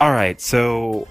Alright, so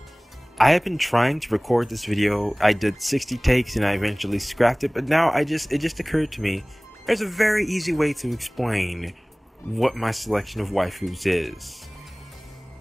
I have been trying to record this video. I did 60 takes and I eventually scrapped it, but now I just it just occurred to me there's a very easy way to explain what my selection of waifus is.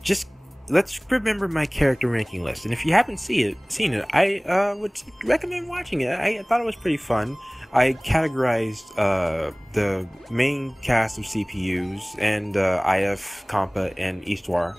Just let's remember my character ranking list, and if you haven't see it, seen it, I uh, would recommend watching it. I, I thought it was pretty fun. I categorized uh, the main cast of CPUs and uh, IF, Compa, and Histoire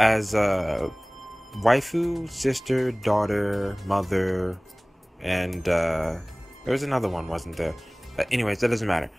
as a waifu, sister, daughter, mother, and uh, there was another one, wasn't there? But anyways, that doesn't matter.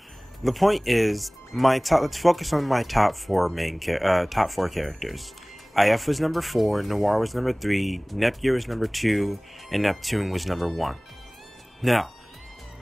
The point is, my top. Let's focus on my top four main uh, top four characters. IF was number four, Noire was number three, Nepgear was number two, and Neptune was number one. Now,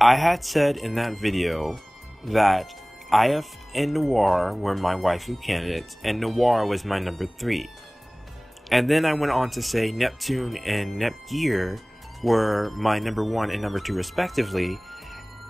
I had said in that video that IF and Noire were my waifu candidates, and Noire was my number three. And then I went on to say Neptune and Nepgear were my number one and number two respectively,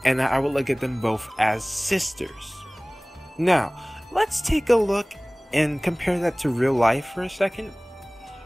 and that I would look at them both as sisters. Now, let's take a look and compare that to real life for a second.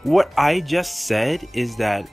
What I just said is that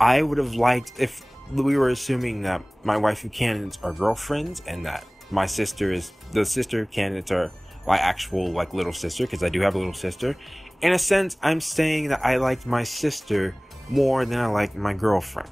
I would have liked if we were assuming that my waifu candidates are girlfriends and that my sister is the sister candidates are my actual like little sister because I do have a little sister in a sense, I'm saying that I liked my sister more than I liked my girlfriend.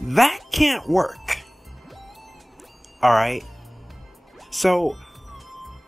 That can't work. Alright? So,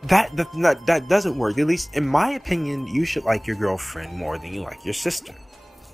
that, that, that doesn't work. At least, in my opinion, you should like your girlfriend more than you like your sister.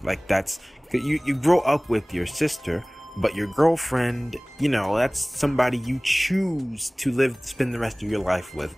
Like, that's, you, you grow up with your sister, but your girlfriend, you know, that's somebody you choose to live, spend the rest of your life with.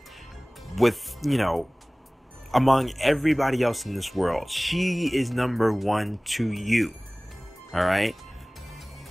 With, you know, among everybody else in this world. She is number one to you. Alright?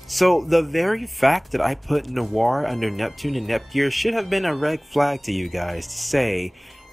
So, the very fact that I put Noire under Neptune and Nepgear should have been a red flag to you guys to say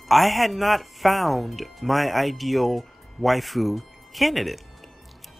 I had not found my ideal waifu candidate.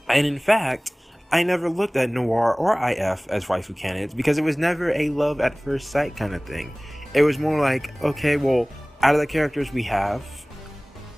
And in fact, I never looked at Noire or IF as waifu candidates because it was never a love at first sight kind of thing. It was more like, okay, well, out of the characters we have,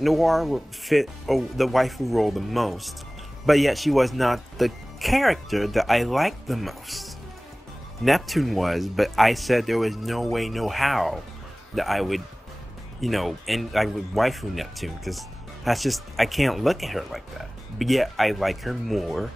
Noire would fit oh, the waifu role the most, but yet she was not the character that I liked the most. Neptune was, but I said there was no way, no how that I would, you know, and I would waifu Neptune because that's just I can't look at her like that. But yet I like her more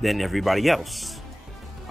than everybody else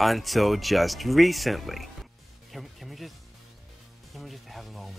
until just recently. Can, can we just can we just have a moment?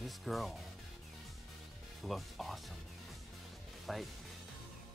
This girl looks awesome. Like,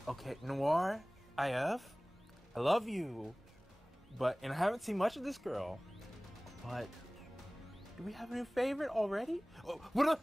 okay, Noire, IF, I love you, but, and I haven't seen much of this girl, but, do we have a new favorite already? Oh, what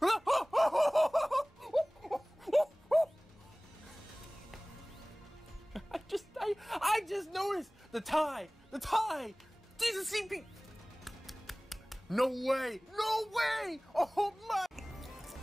I just, I, I just noticed the tie, the tie, Jesus CP. No way, no way, oh my.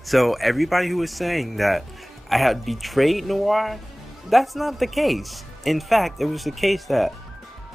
So everybody who was saying that I had betrayed Noire, that's not the case. In fact, it was the case that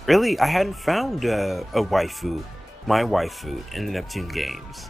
really I hadn't found a, a waifu, my waifu, in the Neptune games.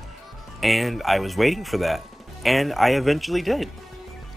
And I was waiting for that. And I eventually did.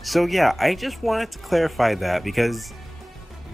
So yeah, I just wanted to clarify that because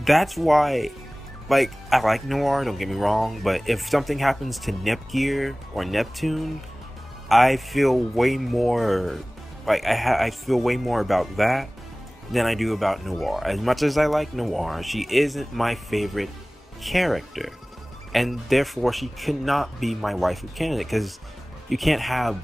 that's why like I like Noire, don't get me wrong, but if something happens to Nepgear or Neptune, I feel way more like I ha- I feel way more about that than I do about Noire. As much as I like Noire, she isn't my favorite character, and therefore she could not be my waifu candidate because you can't have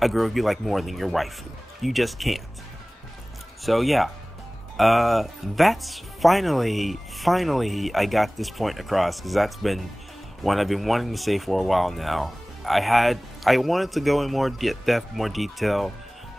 a girl you like more than your waifu. You just can't. So yeah, uh, that's finally, finally, I got this point across because that's been one I've been wanting to say for a while now. I had, I wanted to go in more depth, more detail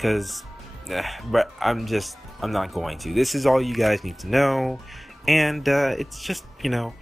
because eh, but I'm just I'm not going to. This is all you guys need to know and uh, it's just, you know,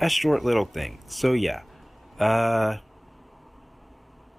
a short little thing. So yeah. Uh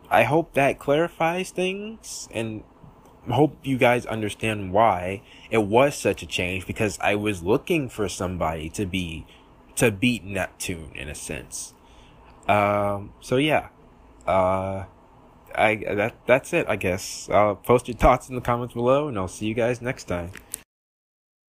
I hope that clarifies things and hope you guys understand why it was such a change because I was looking for somebody to be to beat Neptune in a sense. Um so yeah. Uh I that that's it. I guess. I'll post your thoughts in the comments below, and I'll see you guys next time.